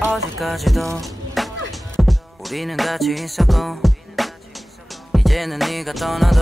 어제까지도 우리는 같이 있었고 이제는 네가 떠나도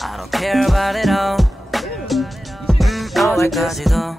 I don't care about it all. 음, 어제까지도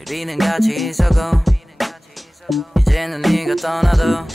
우리는 같이 있었고 이제는 네가 떠나도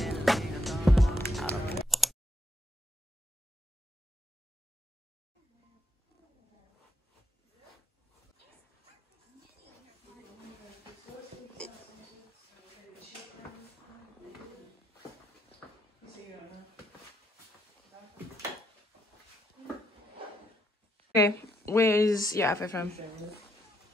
Okay, where is your outfit from?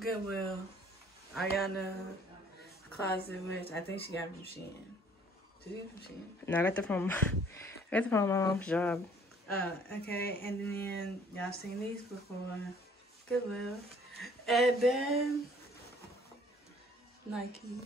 Goodwill. I got a closet which I think she got from Shein. Did you get from Shein? No, I got that from I got that from my mom's job. Uh, okay, and then y'all seen these before. Goodwill. And then Nike.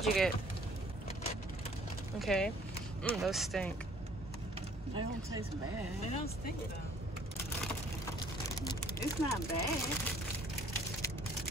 What'd you get? Okay. Mm, those stink. They don't taste bad. They don't stink though. It's not bad.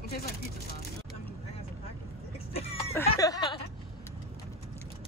It tastes like pizza sauce. I mean, I have some pocket sticks.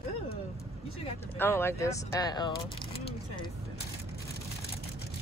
Ooh, you should got the. I don't like this at all. Mm, taste it.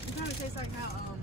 It kind of tastes like how um.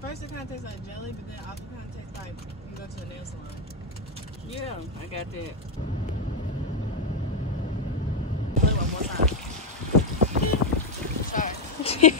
First, it kind of tastes like jelly, but then also kind of tastes like you go to a nail salon. Yeah, I got that. Play one more time. Sorry.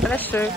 But that's true.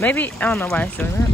Maybe I don't know why it's doing that.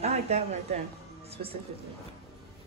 I like that one right there, specifically.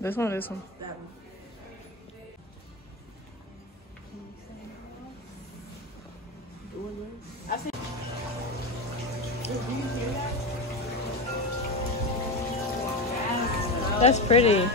This one, this one. That one. I see. That's pretty.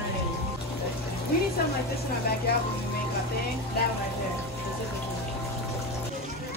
We need something like this in our backyard when we make our thing. That one right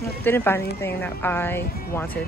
there. Didn't find anything that I wanted.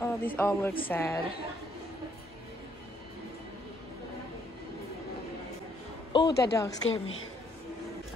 Oh, these all look sad. Oh, that dog scared me.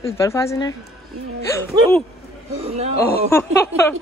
There's butterflies in there? No. Oh.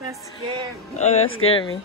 That's scary. oh, that scared me.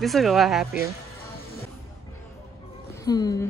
This look a lot happier. Hmm.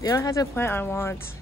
You don't have to plant I want.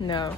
No.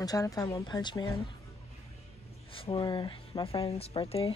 I'm trying to find One Punch Man for my friend's birthday.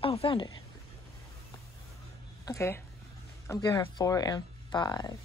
Oh, found it. Okay. I'm giving her four and five.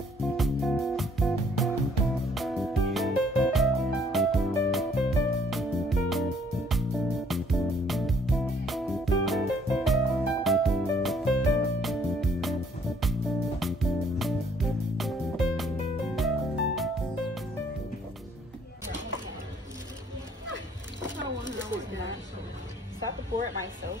Stop the pour it myself.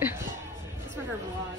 It's for her vlog.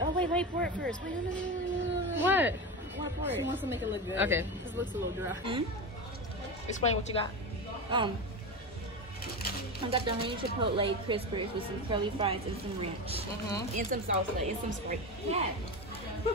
Oh wait, wait, pour it first. Wait, no, no, no, no. What? Pour, pour She it. wants to make it look good. Okay. This looks a little dry. Explain what you got. Um, I got the honey chipotle crispers with some curly fries and some ranch, Mm-hmm. and some salsa, and some Sprite. Yeah.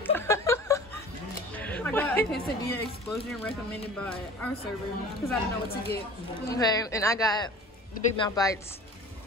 I got a quesadilla explosion recommended by our server because I didn't know what to get. Okay, and I got the Big Mouth Bites.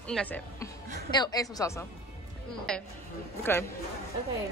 And that's it. Oh, and some salsa. Okay. Okay. Okay.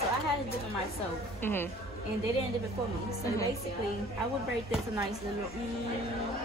So I had to dip it myself, Mm-hmm. and they didn't dip it for me. So basically, I would rate this a nice little mm,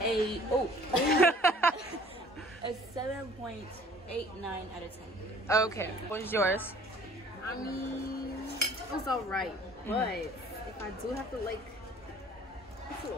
a oh a seven point eight nine out of ten. Okay. What's yours? I mean, it was alright, but if I do have to like, it's a little cold.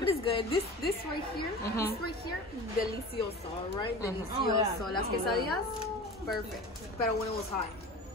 But it's good. This this right here, this right here, delicioso, right? Delicioso. Las quesadillas, perfect. But when it was hot,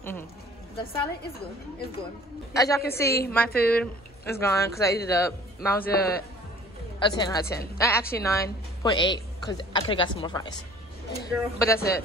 Mhm. the salad is good. It's good. As y'all can see, my food is gone because I ate it up. Mine was a, a 10 out of 10. Uh, Actually, 9.8 because I could have got some more fries. Girl. But that's it.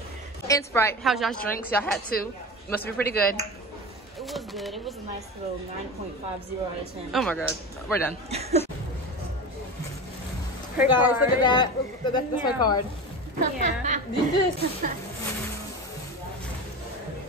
And Sprite. How's y'all's drinks? Y'all had two. Must be pretty good. It was good. It was a nice little nine point five zero out of ten. Oh my god. We're done. Her Guys, look at that. That's, that's my card. Yeah.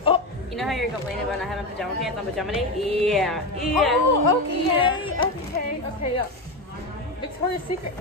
Oh. You know how you're complaining when I have having pajama pants on pajama day? Yeah. Yeah. Oh, okay. Okay. Okay. Yeah. Victoria's Secret.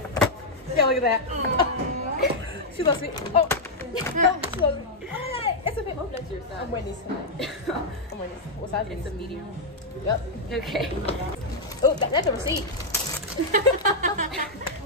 Yeah, look at that. Mm. she loves me. Oh. No, oh, she loves me. Oh, it's a oh, bit. hope that's your size. I'm Wendy's tonight. I'm Wendy's. What size It's a medium. Yep. Okay. Oh, that, that's a receipt.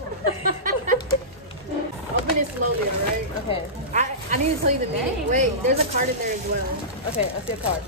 Open it slowly, alright? Okay. I, I need to tell you the meaning. Wait, there's a card in there as well. Okay, I see a card.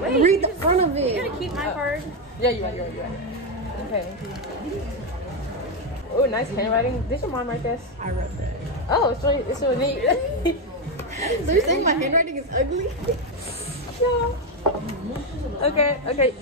Read the front of it. You it. gotta keep my uh, card. Yeah, you're right, you're right, you're right. Okay. Oh, nice handwriting. Did your mom write this? I wrote that. Oh, it's really, it's really neat. So you're saying my handwriting is ugly? yeah. Okay, okay.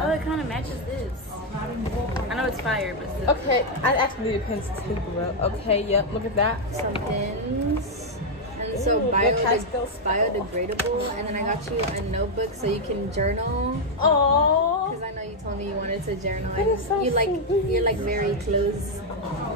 Oh, it kind of matches this. I know it's fire, but still. Okay, I actually need a pen to take. Okay, yep, look at that. Some pins. And so Ooh, bio, what biodegradable. And then I got you a notebook so you can journal. Oh. Because I know you told me you wanted to journal. That and is so you like sweet. you're like very close.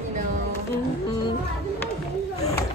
You know. Mm-hmm.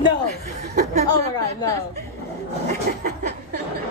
No. Oh my god, no.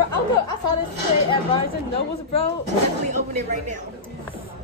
Bro, I, look, I saw this shit at Barnes and Nobles, bro. Definitely open it right now.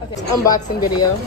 Okay, unboxing video.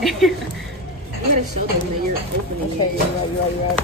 You gotta show them that you're opening Okay, you're right, you're right, you're right.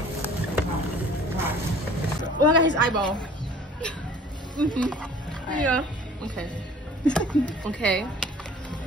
Oh, I got his eyeball. mm-hmm. Yeah. Okay. okay.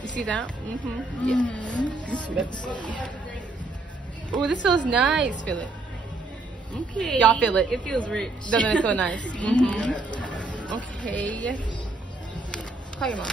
You see that? Mm-hmm. Yeah. Let's see. Ooh, this feels nice. Feel it. Okay. Y'all feel it. It feels rich. Doesn't it feel nice? Mm-hmm. Okay. Call your mom.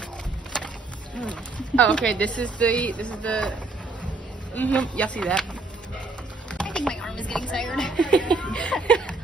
Oh, okay. This is the. This is the. Mm-hmm. Y'all see that? I think my arm is getting tired.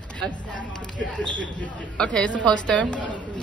Okay, it's a poster.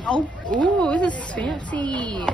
oh. Ooh, this is fancy.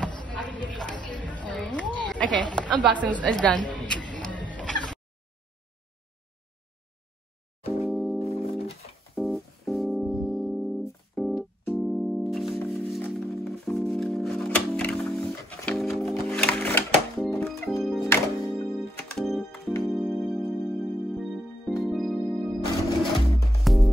Okay, unboxing is done.